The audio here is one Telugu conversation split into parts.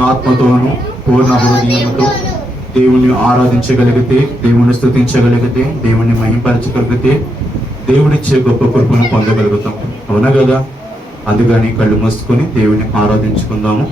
పూర్ణ ఆత్మతోను పూర్ణ హృదయంతో దేవుణ్ణి ఆరాధించగలిగితే దేవుణ్ణి స్థుతించగలిగితే దేవుణ్ణి మహింపరచగలిగితే దేవుడిచ్చే గొప్ప కృపను పొందగలుగుతాం. అవునా కదా? అందుకని కళ్ళు మూసుకొని దేవుని ఆరాధించుకుందాము.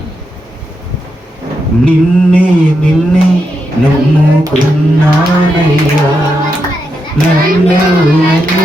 నిన్నే నిన్నే నమ్ముకున్నానయ్యా. నన్ను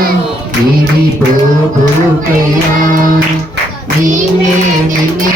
నన్ను నిన్నే నిన్నే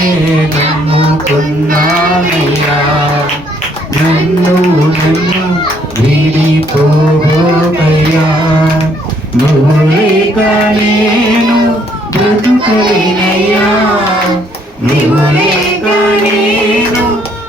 నమ్ముకున్నానయ్యా. నన్ను నన్ను విడిపోబోకయ్యా నువ్వు లేక నేను బ్రతుకలినయ్యా. నువ్వు లేక నేను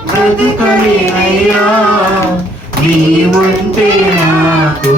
బ్రతుకలేనయ్యా. నీవుంటే నాకు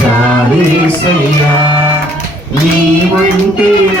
చాలేసయ్యా నీవుంటే నాకు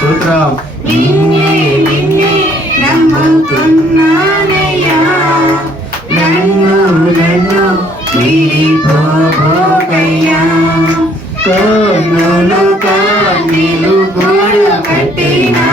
సూత్రం నిన్నే నిన్నే నమ్ముకున్నానయ్యా నన్ను నన్ను విడిపోబోకయ్యా. కన్నులు కన్నీలు గూడు కట్టినా.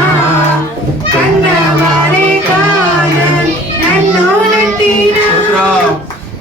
కన్నవారే కాదని నన్ను నట్టినా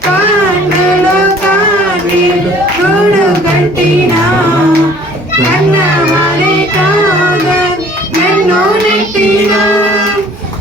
కన్నులు కన్నీలు గూడు కట్టినా. కన్నవారే కాదని నన్ను నట్టినా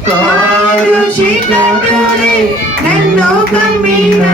కారు చీకటులే నన్ను కమ్మినా?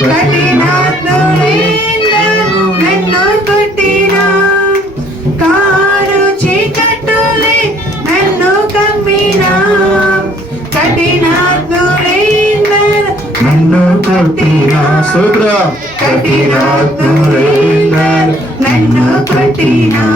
కఠినాత్ములే నన్ను కొట్టినా? కారు చీకటులే నన్ను కమ్మినా? కఠినాత్ములే నన్ను కొట్టిన? సూత్రం కఠినాత్ములైనారు నన్ను కొట్టినా?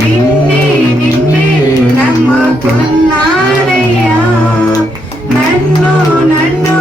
నిన్నే నిన్నే నమ్ముకున్నానయ్యా నన్ను నన్ను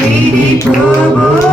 విడిపోబోకయ్యా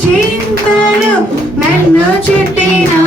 చింతలు నన్ను చుట్టినా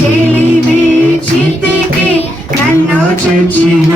చెలివే చితికి నన్ను చుట్టిన.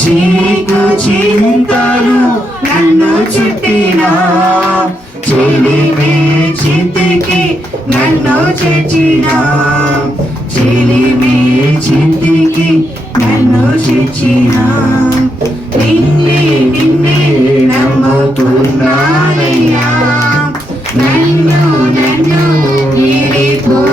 చీకు చింతలు నన్ను చుట్టిన చెలివే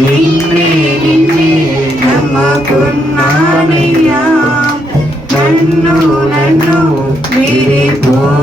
నిన్నే నిన్నే నమ్మకున్నానయ్యా. నన్ను నన్ను విడిపోబోకయ్యా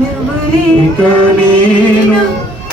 నువ్వు లేక నేను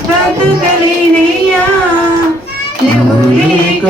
బ్రతుకలేనయ్యా. నువ్వు లేక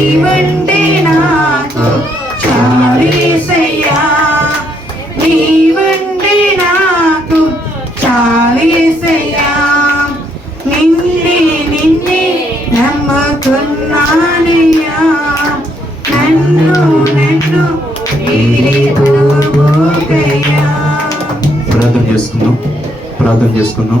ప్రార్థన చేసుకున్నాం.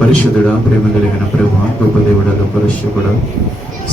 పరిశుద్ధుడ ప్రేమ కలిగిన ప్రభు గోపదేవుడ దేవుడ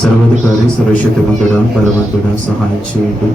సర్వాధికారి సర్వశక్తిమంతుడ బలవంతుడ సహాయం చేయండి.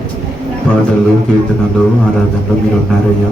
పాటలు కీర్తనలు ఆరాధనలు మీరు ఉన్నారయ్యా.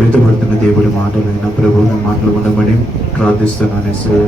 వెతబడుతున్న దేవుడి మాటలైన ప్రభు మాటలు ఉండమని ప్రార్థిస్తున్నాను ఎస్ఐ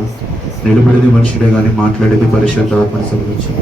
నిలబడేది మనుషుడే కానీ మాట్లాడేది పరిశుద్ధ ఆత్మని సంబంధించి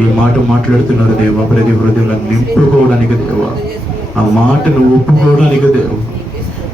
ఈ మాట మాట్లాడుతున్నారు దేవా ప్రతి హృదయంలో నింపుకోవడానికి దేవా. ఆ మాటను ఒప్పుకోవడానికి దేవా.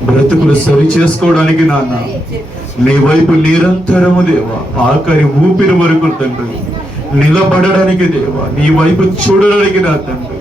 బ్రతుకులు సరి చేసుకోవడానికి నాన్న. నీ వైపు నిరంతరము దేవా ఆఖరి ఊపిరి వరకు తండ్రి. నిలబడడానికి దేవా నీ వైపు చూడడానికి నా తండ్రి.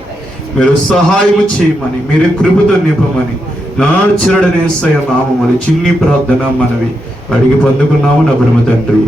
మీరు సహాయం చేయమని మీరు కృపతో నింపమని నా చిరడనేసయ నామములు చిన్ని ప్రార్థన మనవి అడిగి పొందుకున్నాము నా బ్రహ్మ తండ్రి.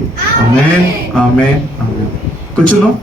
ఆమె ఆమె ఆమె కూర్చున్నాం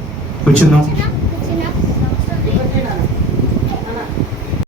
కూర్చున్నాం.